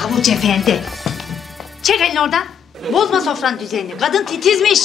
Havuç efendi. Çek elini oradan. Bozma sofranın düzenini. Kadın titizmiş.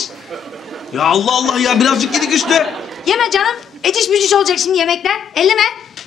Ya Allah Allah ya birazcık yedik işte. Yeme canım. Eciş bücüş olacak şimdi yemekler. Elleme.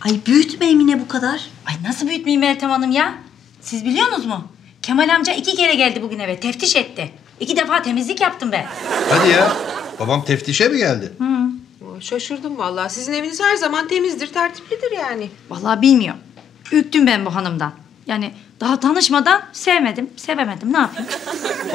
Ay büyütme Emine bu kadar. Ay nasıl büyütmeyeyim Meltem Hanım ya? Siz biliyorsunuz mu? Kemal amca iki kere geldi bugün eve. Teftiş etti. İki defa temizlik yaptım ben. Hadi ya. Babam teftişe mi geldi? Oo, Şaşırdım vallahi. Sizin eviniz her zaman temizdir, tertiplidir yani. Vallahi bilmiyorum. Ürktüm ben bu hanımdan. Yani daha tanışmadan sevmedim, sevemedim. Ne yapayım?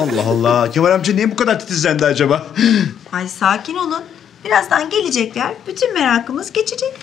Allah Allah. Kemal amca niye bu kadar titizlendi acaba? Ay sakin olun. Birazdan gelecekler. Bütün merakımız geçecek.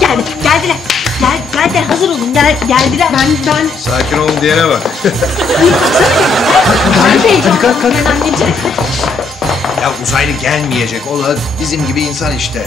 Geldi, geldiler. Gel, geldiler. Hazır olun. Gel, geldiler. Ben, ben. Sakin olun diyene bak. ya uzaylı gelmeyecek. O da bizim gibi insan işte.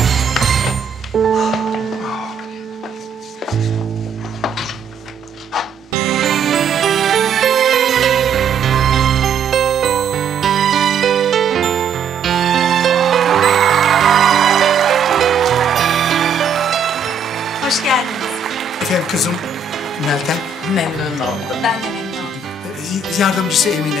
Meltem, Memnun oldum. Ben de memnun oldum. yardımcısı Emine.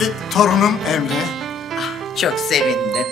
E, torunum Emre. Çok sevindim.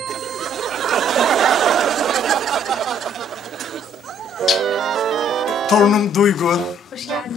Torunum Duygu.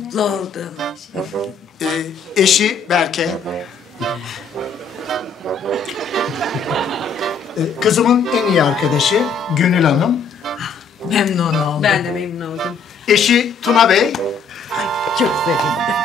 Mutlu oldum. e, eşi Berke. E, kızımın en iyi arkadaşı Gönül Hanım. Memnun oldum. Ben de memnun oldum. Eşi Tuna Bey. Çok sevindim.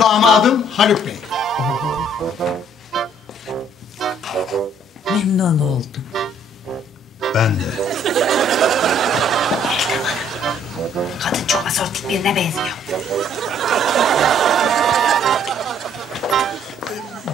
Damadım Haluk Bey. Memnun oldum. Ben de. Kadın çok asortik birine benziyor.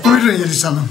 Buyurun Yeliz Hanım.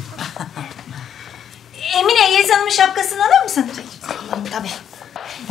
Emine Yeliz Hanım'ın şapkasını alır mısın? Alırım tabii.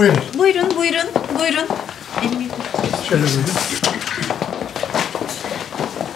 Buyurun. Buyurun, buyurun, buyurun. Şöyle buyurun.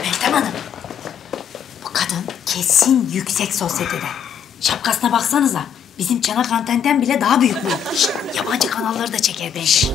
Meltem Hanım. Bu kadın kesin yüksek sosyetede. Şapkasına baksanıza. Bizim çanak antenden bile daha büyük bu. Şşt, yabancı kanalları da çeker bence.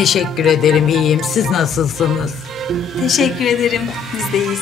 Teşekkür ederim iyiyim. Siz nasılsınız? Teşekkür ederim. Biz de iyiyiz.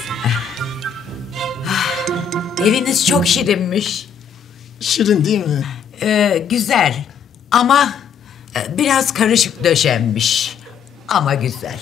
Eviniz çok şirinmiş. Şirin değil mi? Ee, güzel ama e, biraz karışık döşenmiş. Ama güzel.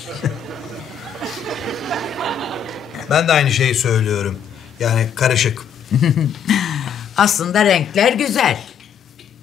Ben de aynı şeyi söylüyorum. Yani karışık. Aslında renkler güzel.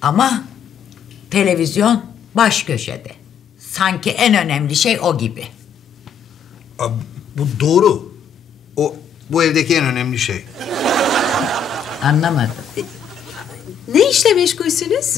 Ama televizyon baş köşede. Sanki en önemli şey o gibi. Abi, bu doğru. O bu evdeki en önemli şey. Anlamadım. Ne işle meşgulsünüz?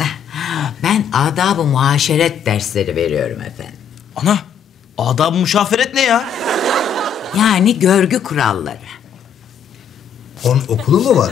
Ben adab-ı muaşeret dersleri veriyorum efendim. Ana adab müşaferet ne ya? Yani görgü kuralları. Onun okulu mu var?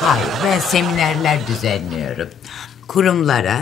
Hayır, ben seminerler düzenliyorum. Kurumlara,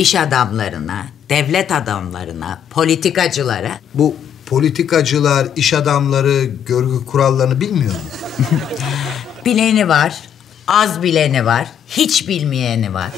iş adamlarına, devlet adamlarına, politikacılara Bu politikacılar, iş adamları görgü kurallarını bilmiyor mu? bileni var, az bileni var, hiç bilmeyeni var.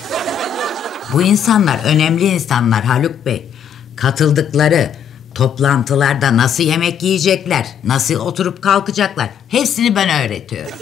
Bu insanlar önemli insanlar Haluk Bey. Katıldıkları toplantılarda nasıl yemek yiyecekler, nasıl oturup kalkacaklar hepsini ben öğretiyorum.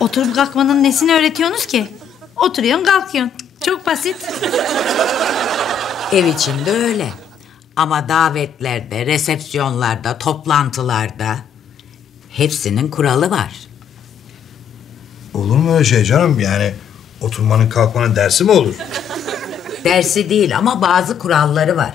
Oturup kalkmanın nesini öğretiyorsunuz ki? Oturuyorsun kalkıyorsun. Çok basit. Ev içinde öyle. Ama davetlerde, resepsiyonlarda, toplantılarda hepsinin kuralı var. Olur mu öyle şey canım? Yani oturmanın kalkmanın dersi mi olur? Dersi değil ama bazı kuralları var.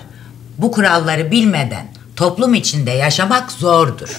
Bu kuralları bilmeden toplum içinde yaşamak zordur.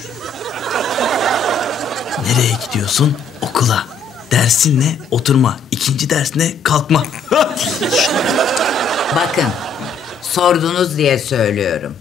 Nereye gidiyorsun? Okula. Dersin ne? Oturma. İkinci ders ne? Kalkma. Bakın, sordunuz diye söylüyorum.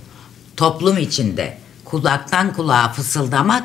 Toplum içinde kulaktan kulağa fısıldamak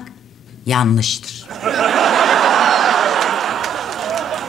yanlıştır.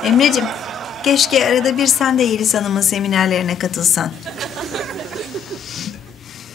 Emre'cim keşke arada bir sen de Yeliz Hanım'ın seminerlerine katılsan.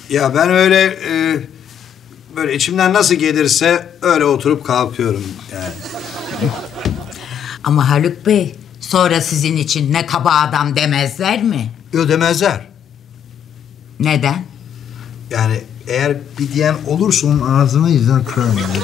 Ya ben öyle e, böyle içimden nasıl gelirse öyle oturup kalkıyorum yani. Ama Haluk Bey sonra sizin için ne kaba adam demezler mi? Ödemezler. Neden? Yani eğer bir diyen olursa onun ağzını yüzden yani.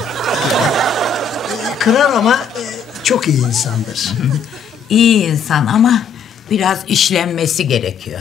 Kırar ama e, çok iyi insandır. İyi insan ama biraz işlenmesi gerekiyor.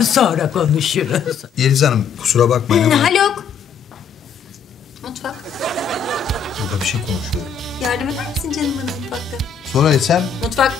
sonra konuşuruz. Yeliz Hanım kusura bakmayın ama Haluk. Mutfak. burada bir şey konuşuyorum. Yardım eder misin canım bana mutfakta? Sonra etsem Mutfak.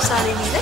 Müsaadenizle.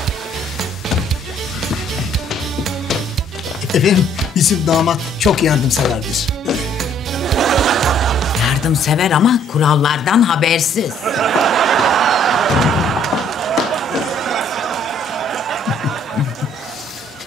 Efendim bizim damat çok yardımseverdir. Yardımsever ama kurallardan habersiz.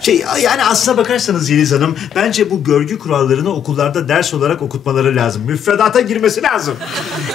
Şey yani aslına bakarsanız Yeliz Hanım bence bu görgü kurallarını okullarda ders olarak okutmaları lazım. Müfredata girmesi lazım.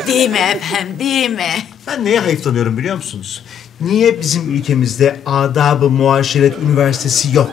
Değil mi efendim değil mi? Ben neye hayıflanıyorum biliyor musunuz? Niye bizim ülkemizde adab-ı muaşeret üniversitesi yok?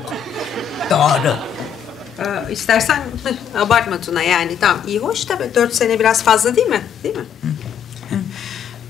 Doğru. Ee, istersen abartma Tuna yani. Tamam iyi hoş tabii. Dört sene biraz fazla değil mi? Değil mi?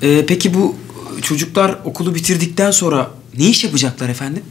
Ee, peki bu çocuklar okulu bitirdikten sonra ne iş yapacaklar efendim?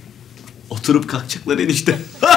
Oturup kalkacaklar enişte.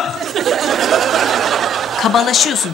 Kabalaşıyorsun.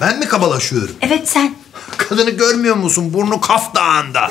ben mi kabalaşıyorum? Evet sen. Kadını görmüyor musun? Burnu kaf dağında.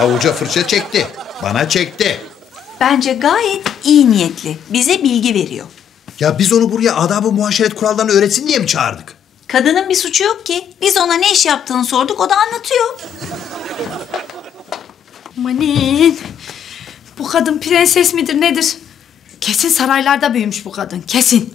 Avuca fırça çekti. Bana çekti. Bence gayet iyi niyetli. Bize bilgi veriyor. Ya biz onu buraya adab-ı muaşeret kurallarını öğretsin diye mi çağırdık? Kadının bir suçu yok ki. Biz ona ne iş yaptığını sorduk, o da anlatıyor. Manin. Bu kadın prenses midir nedir? Kesin saraylarda büyümüş bu kadın. Kesin.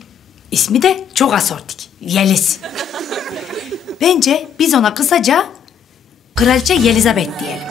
İsmi de çok asortik. Yeliz. Bence biz ona kısaca Kraliçe Yelizabeth diyelim.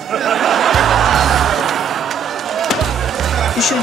Düşünün.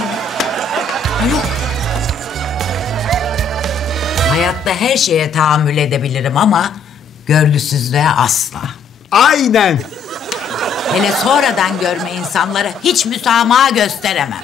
Hayatta her şeye tahammül edebilirim ama görgüsüzlüğe asla. Aynen. Hele sonradan görme insanlara hiç müsamaha gösteremem.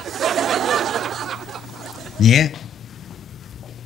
Niye?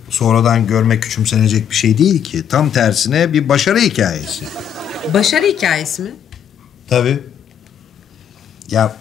Sonradan görmek küçümsenecek bir şey değil ki. Tam tersine bir başarı hikayesi. Başarı hikayesi mi? Tabii. Ya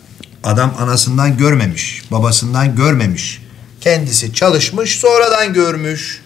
adam anasından görmemiş, babasından görmemiş. Kendisi çalışmış, sonradan görmüş.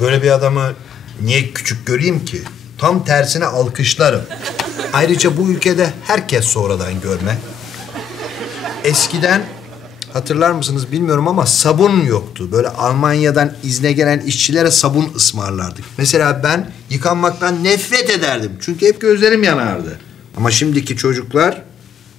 Böyle bir adamı niye küçük göreyim ki? Tam tersine alkışlarım. Ayrıca bu ülkede herkes sonradan görme. Eskiden hatırlar mısınız bilmiyorum ama sabun yoktu. Böyle Almanya'dan izne gelen işçilere sabun ısmarlardık. Mesela ben yıkanmaktan nefret ederdim. Çünkü hep gözlerim yanardı. Ama şimdiki çocuklar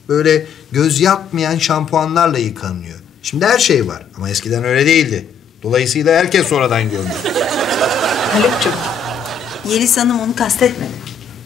böyle göz yakmayan şampuanlarla yıkanıyor. Şimdi her şey var ama eskiden öyle değildi. Dolayısıyla herkes sonradan görmüş. Haluk'cum, Yeliz Hanım onu kastetmedi.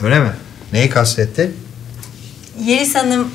Öyle mi? Neyi kastetti? Yeliz Hanım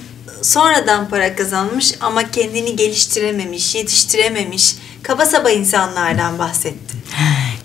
sonradan para kazanmış ama kendini geliştirememiş, yetiştirememiş, kaba saba insanlardan bahsetti.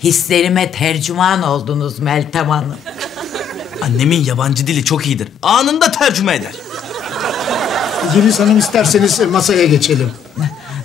Hislerime tercüman oldunuz Meltem Hanım. Annemin yabancı dili çok iyidir. Anında tercüme eder. Yeliz Hanım isterseniz masaya geçelim.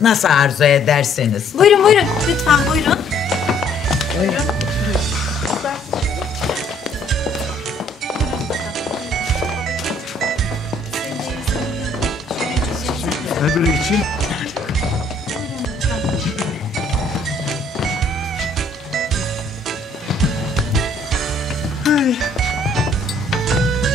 Nasıl arzu ederseniz. Buyurun buyurun, lütfen buyurun. Öbürü için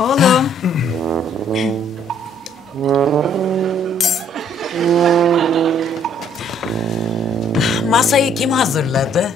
Oğlum. Masayı kim hazırladı?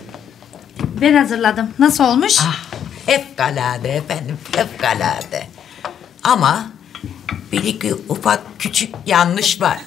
Ben hazırladım. Nasıl olmuş? Ah, fevkalade efendim, fevkalade. Ama bir iki ufak küçük yanlış var.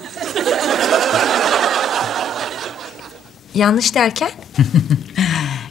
Yanlış derken?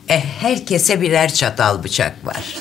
E, herkese birer çatal bıçak var.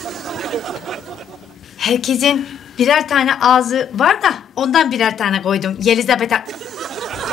Herkesin birer tane ağzı var da ondan birer tane koydum. Yelizabeth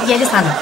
Yeliz Hanım.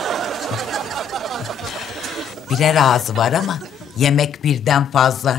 Birer ağzı var ama yemek birden fazla.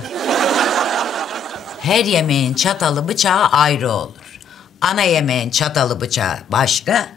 Her yemeğin çatalı bıçağı ayrı olur. Ana yemeğin çatalı bıçağı başka,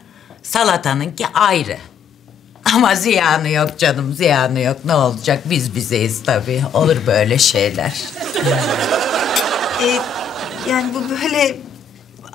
salatanınki ayrı. Ama ziyanı yok canım, ziyanı yok. Ne olacak? Biz bizeyiz tabii. Olur böyle şeyler. Ee, yani bu böyle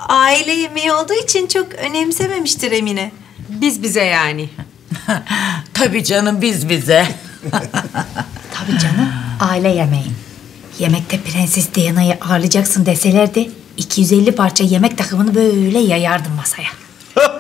aile yemeği olduğu için çok önemsememiştir Emine. Biz bize yani. tabii canım biz bize. Tabii canım aile yemeği. Yemekte Prenses Diana'yı ağırlayacaksın deselerdi 250 parça yemek takımını böyle yayardım masaya.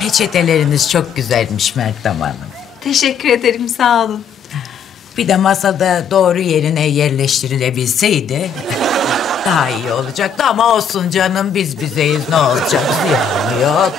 Peçeteleriniz çok güzelmiş Meltem Hanım. Teşekkür ederim sağ olun. Bir de masada doğru yerine yerleştirilebilseydi daha iyi olacaktı ama olsun canım biz bizeyiz ne olacak ziyanı yok.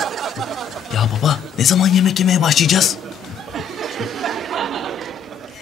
Ya baba ne zaman yemek yemeye başlayacağız?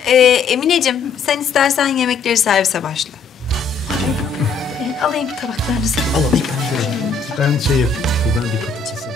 Ee, Emineciğim sen istersen yemekleri servise başla. Alayım tabaklarınızı. Ben şey yapayım. Buradan bir patatesi.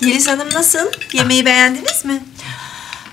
Yeliz Hanım nasıl? Yemeği beğendiniz mi?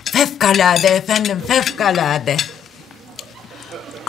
Fevkalade efendim fevkalade.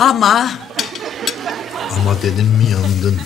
Ama Ama dedin mi yandın.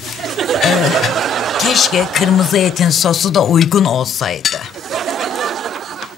keşke kırmızı etin sosu da uygun olsaydı.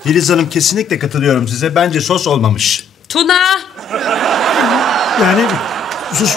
Yeliz Hanım kesinlikle katılıyorum size. Bence sos olmamış. Tuna! Yani sus.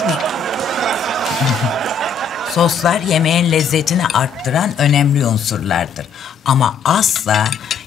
Soslar yemeğin lezzetini arttıran önemli unsurlardır. Ama asla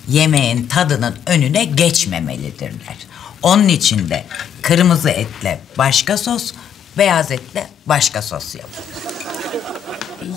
yemeğin tadının önüne geçmemelidirler. Onun için de kırmızı etle başka sos, beyaz etle başka sos yapın.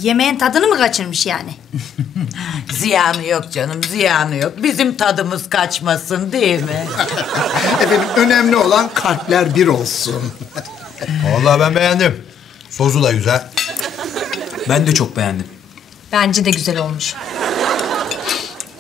Yemeğin tadını mı kaçırmış yani? Ziyanı yok canım, ziyanı yok. Bizim tadımız kaçmasın değil mi? Efendim önemli olan kalpler bir olsun. Vallahi ben beğendim. Sosu da güzel. Ben de çok beğendim. Bence de güzel olmuş.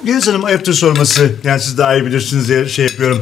Yeliz Hanım ayıptır sorması. Yani siz daha iyi bilirsiniz diye şey yapıyorum.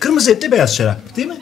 Kırmızı etli beyaz şarap değil mi?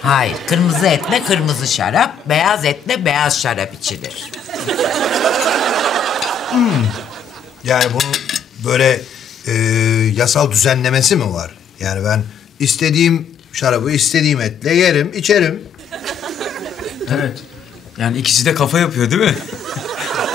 Hayır, kırmızı etle kırmızı şarap, beyaz etle beyaz şarap içilir. Yani bunun böyle e, yasal düzenlemesi mi var? Yani ben istediğim şarabı istediğim etle yerim, içerim. Evet. Yani ikisi de kafa yapıyor değil mi?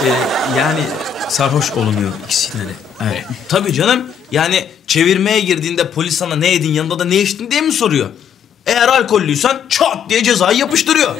Ee, yani sarhoş olunuyor ikisiyle de. Evet. Tabii canım. Yani çevirmeye girdiğinde polis sana ne yedin yanında da ne içtin diye mi soruyor? Eğer alkollüysen çat diye cezayı yapıştırıyor.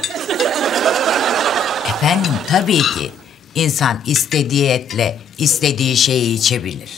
Efendim tabii ki insan istediği etle istediği şeyi içebilir.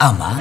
Ama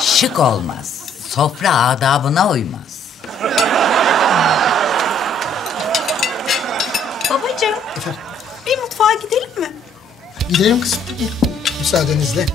şık olmaz. Sofra adabına uymaz. Babacığım bir mutfağa gidelim mi? Gidelim kızım. Müsaadenizle.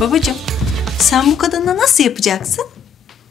Babacığım sen bu kadınla nasıl yapacaksın?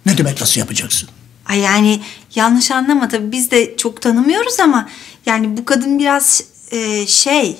Ne demek nasıl yapacaksın? Ay yani yanlış anlama tabii biz de çok tanımıyoruz ama yani bu kadın biraz e, şey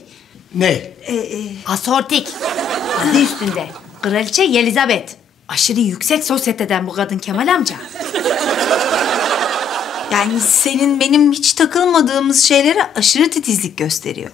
Ne? e, e, Asortik. Adı üstünde. Kraliçe Yelizabeth. Aşırı yüksek sosyeteden bu kadın Kemal amca. yani senin benim hiç takılmadığımız şeylere aşırı titizlik gösteriyor.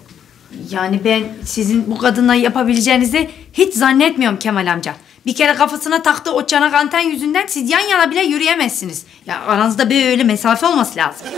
Yani ben sizin bu kadınla yapabileceğinizi hiç zannetmiyorum Kemal amca. Bir kere kafasına taktığı o çanak anten yüzünden siz yan yana bile yürüyemezsiniz. Ya aranızda böyle mesafe olması lazım.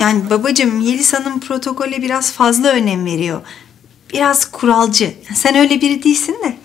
Yani babacığım Yeliz Hanım protokole biraz fazla önem veriyor. Biraz kuralcı. Sen öyle biri değilsin de.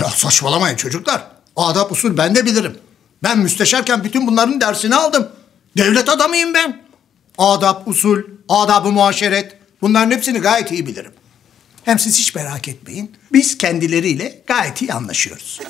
Ya saçmalamayın çocuklar. Adap usul ben de bilirim. Ben müsteşarken bütün bunların dersini aldım. Devlet adamıyım ben. Adap, usul, adab-ı muaşeret bunların hepsini gayet iyi bilirim. Hem siz hiç merak etmeyin. Biz kendileriyle gayet iyi anlaşıyoruz.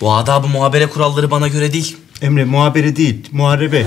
Bu adab-ı muhabere kuralları bana göre değil. Emre muhabere değil, muharebe.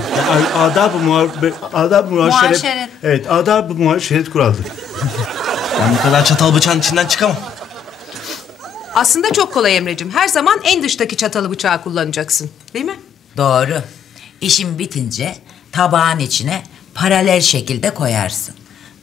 A- Adab-ı muharebe, adab-ı muhaşeret. Evet, adab-ı muhaşeret kuraldır. Ben bu kadar çatal bıçağın içinden çıkamam. Aslında çok kolay Emre'cim. Her zaman en dıştaki çatalı bıçağı kullanacaksın. Değil mi? Doğru. İşin bitince tabağın içine paralel şekilde koyarsın.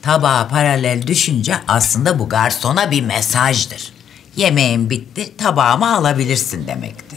Tabağa paralel düşünce aslında bu garsona bir mesajdır. Yemeğin bitti, tabağımı alabilirsin demektir.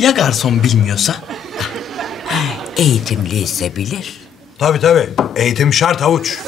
Ya garson bilmiyorsa? Eğitimliyse bilir. Tabii tabii. Eğitim şart havuç.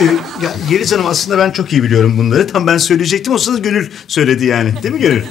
Ee, ya Yeliz Hanım aslında ben çok iyi biliyorum bunları. Tam ben söyleyecektim. O sırada Gönül söyledi yani. Değil mi Gönül?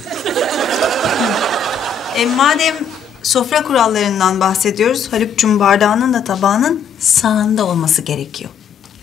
E, madem sofra kurallarından bahsediyoruz, Haluk'cum bardağının da tabağının sağında olması gerekiyor.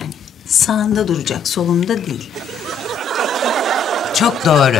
Yani sağında duracak, solunda değil. Çok doğru.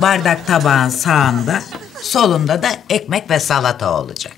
Bardak tabağın sağında, solunda da ekmek ve salata olacak.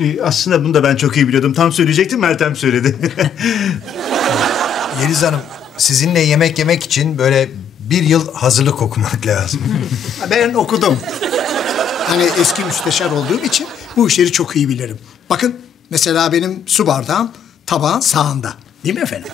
Ee, aslında bunu da ben çok iyi biliyordum. Tam söyleyecektim Meltem söyledi. Yeliz Hanım, sizinle yemek yemek için böyle bir yıl hazırlık okumak lazım. Ben okudum. Hani eski müsteşar olduğum için bu işleri çok iyi bilirim. Bakın mesela benim su bardağım tabağın sağında. Değil mi efendim?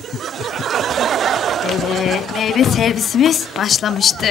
Evet, meyve servisimiz başlamıştır.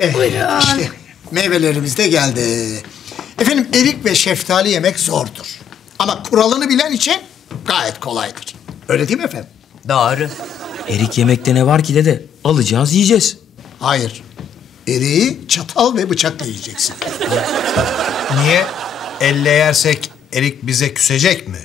Eh, Buyurun. işte meyvelerimiz de geldi. Efendim erik ve şeftali yemek zordur. Ama kuralını bilen için gayet kolaydır. Öyle değil mi efendim? Doğru. Erik yemekte ne var ki dede? Alacağız yiyeceğiz. Hayır. Eriği çatal ve bıçakla yiyeceksin. Niye? Elle yersek Erik bize küsecek mi?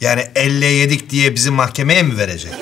Yani elle yedik diye bizi mahkemeye mi verecek?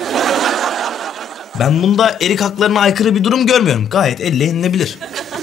Ben bunda erik haklarına aykırı bir durum görmüyorum. Gayet elle yenilebilir.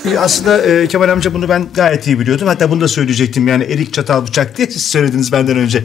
Ee, aslında e, Kemal amca bunu ben gayet iyi biliyordum. Hatta bunu da söyleyecektim. Yani erik çatal bıçak diye siz söylediniz benden önce.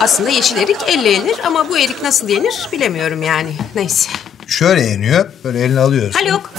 Aslında yeşil erik elle yenir ama bu erik nasıl yenir bilemiyorum yani. Neyse. Şöyle yeniyor, böyle eline alıyorsun. Haluk.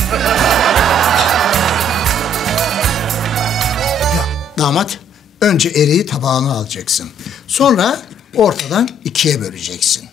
Damat, önce eriği tabağına alacaksın. Sonra ortadan ikiye böleceksin.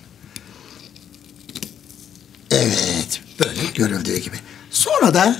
Evet, böyle görüldüğü gibi. Sonra da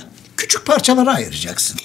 küçük parçalara ayıracaksın.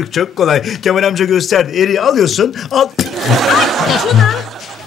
Çok kolay. Kemal amca gösterdi. Eriği alıyorsun. Al...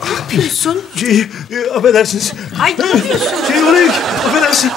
Ne yapıyorsun? Şey, e, affedersiniz. Ay ne yapıyorsun? Şey oraya affedersin.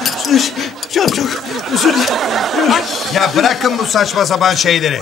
Çok çok özür dilerim. Ya bırakın bu saçma sapan şeyleri.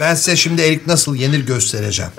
Ben size şimdi erik nasıl yenir göstereceğim.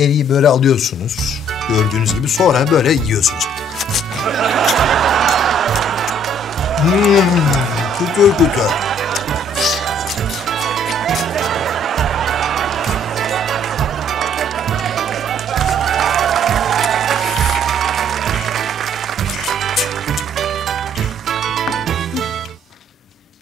Eriği böyle alıyorsunuz. Gördüğünüz gibi sonra böyle yiyorsunuz. Hmm, kütür kütür.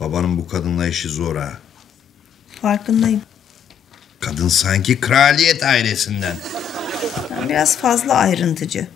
Babanın bu kadınla işi zor ha. Farkındayım. Kadın sanki kraliyet ailesinden. Biraz fazla ayrıntıcı.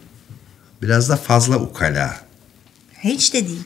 Biraz da fazla ukala. Hiç de değil.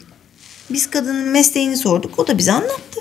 Biz kadının mesleğini sorduk, o da bize anlattı.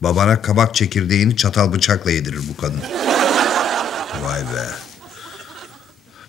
Babana kabak çekirdeğini çatal bıçakla yedirir bu kadın. Vay be.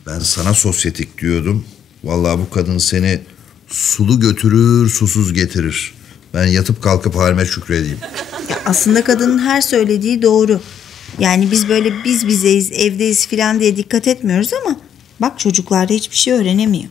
Ben sana sosyetik diyordum. Vallahi bu kadın seni sulu götürür, susuz getirir. Ben yatıp kalkıp halime şükredeyim. Ya aslında kadının her söylediği doğru. Yani biz böyle biz bizeyiz, evdeyiz falan diye dikkat etmiyoruz ama bak çocuklarda hiçbir şey öğrenemiyor.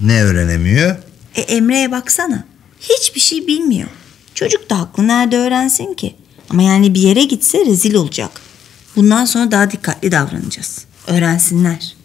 Ne öğrenemiyor? E Emre'ye baksana. Hiçbir şey bilmiyor. Çocuk da haklı nerede öğrensin ki? Ama yani bir yere gitse rezil olacak. Bundan sonra daha dikkatli davranacağız. Öğrensinler.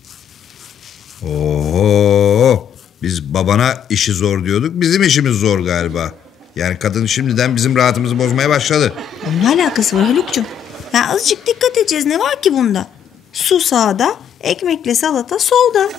Oo, biz babana işi zor diyorduk. Bizim işimiz zor galiba. Yani kadın şimdiden bizim rahatımızı bozmaya başladı. Ne alakası var Haluk'cum? Ya azıcık dikkat edeceğiz. Ne var ki bunda? Su sağda, ekmekle salata solda.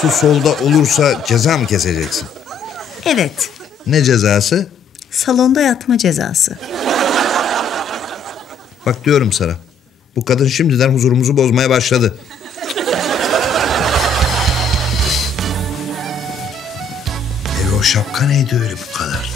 Su solda olursa ceza mı keseceksin? Evet. Ne cezası? Salonda yatma cezası. Bak diyorum sana. Bu kadın şimdiden huzurumuzu bozmaya başladı. E o şapka neydi öyle bu kadar?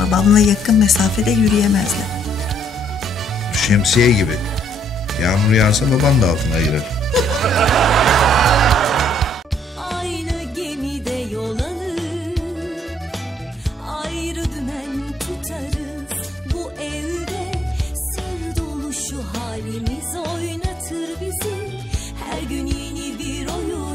Babamla yakın mesafede yürüyemezler. Şemsiye gibi. Yağmur yağsa baban da altına girer.